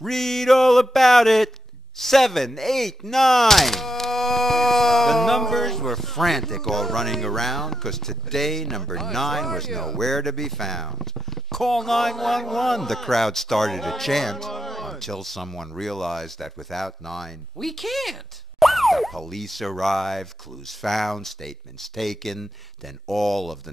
Read all about it. Seven, eight, nine. The numbers were frantic all running around, 'cause today number nine was nowhere to be found. Call 911, the crowd started to chant, until someone realized that without nine, We can't. the police arrived, clues found, statements taken, then all of the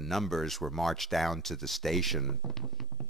numbers were marched down to the station.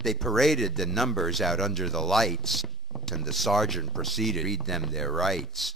They paraded the numbers out under the lights, and the sergeant proceeded to read them their rights.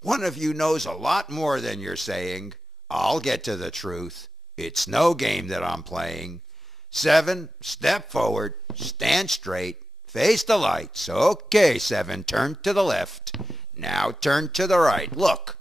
One of you knows a lot more than you're saying. I'll get to the truth. It's no game that I'm playing. Seven, step forward, stand straight, face the lights. Okay, seven, turn to the left. Now turn to the right. Look,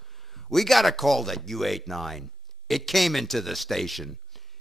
we got a call ate nine. It came into the station.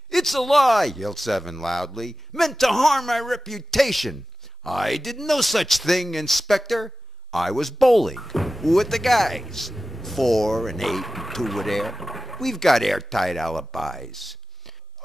It's a lie, yelled Seven loudly, meant to harm my reputation. I did no such thing, Inspector. I was bowling with the guys. Four and eight and two were there. We've got airtight alibis.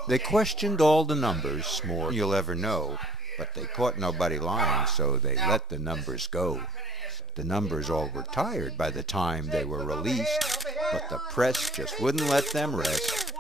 They questioned all the numbers, more you'll ever know, but they caught nobody lying, so they let the numbers go. The numbers all were tired by the time they were released, but the press just wouldn't let them rest.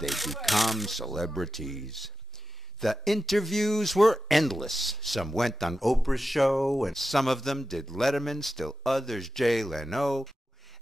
They'd become celebrities. The interviews were endless. Some went on Oprah's show, and some of them did Letterman, still others Jay Leno.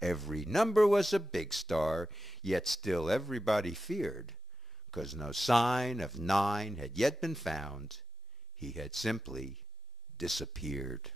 Every number was a big star, yet still everybody feared, 'cause no sign of nine had yet been found. He had simply disappeared.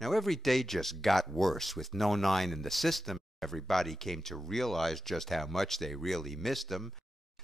Now every day just got worse with no nine in the system. Everybody came to realize just how much they really missed him.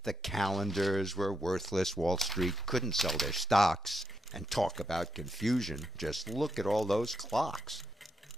The calendars were worthless. Wall Street couldn't sell their stocks. And talk about confusion. Just look at all those clocks.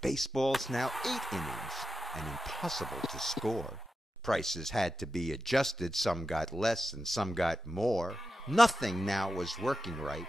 Baseball's now eight innings and impossible to score. Prices had to be adjusted. Some got less and some got more. Nothing now was working right.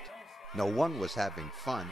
No one was having fun.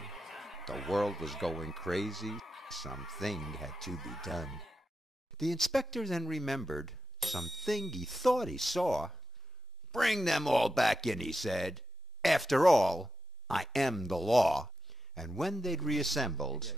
The world was going crazy. Something had to be done. The inspector then remembered something he thought he saw. Bring them all back in, he said. After all, I am the law. And when they'd reassembled,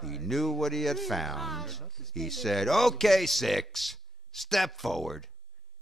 he knew what he had found. He said, Okay, six, step forward.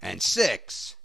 And six,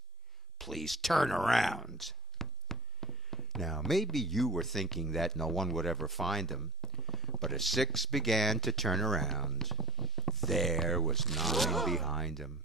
please turn around. Now, maybe you were thinking that no one would ever find him, but as six began to turn around, there was nine behind him.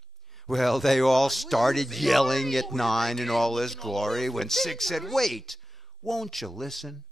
Well, they all started yelling at nine in all his glory when six said, Wait, won't you listen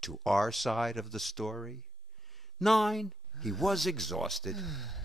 to our side of the story? Nine, he was exhausted.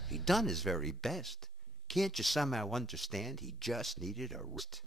He'd done his very best. Can't you somehow understand he just needed a rest?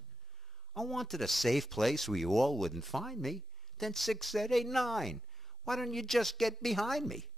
I wanted a safe place where you all wouldn't find me. Then six said, Hey, nine, why don't you just get behind me?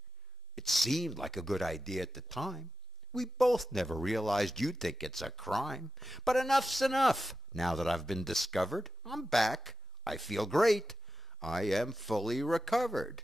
It seemed like a good idea at the time. We both never realized you'd think it's a crime. But enough's enough. Now that I've been discovered, I'm back. I feel great. I am fully recovered.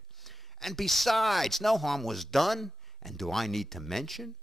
And besides, no harm was done. And do I need to mention?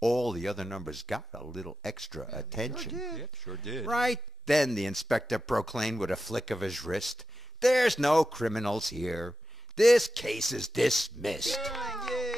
All the other numbers got a little extra attention. Yep, sure did. Right then the inspector proclaimed with a flick of his wrist, There's no criminals here. This case is dismissed.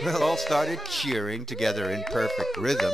Well, all started cheering together in perfect rhythm.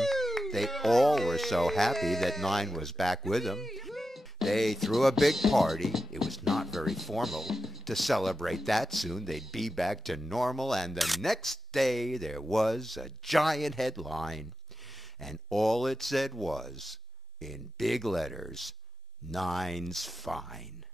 They all were so happy that Nine was back with them. They threw a big party. It was not very formal. To celebrate that soon, they'd be back to normal, and the next day there was a giant headline. And all it said was, in big letters, Nine's fine.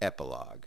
Epilogue.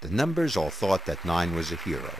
The numbers all thought that Nine was a hero,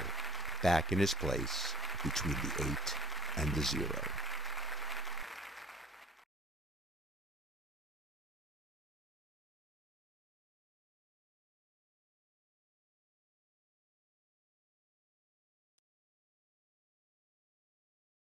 back in his place between the eight and the zero.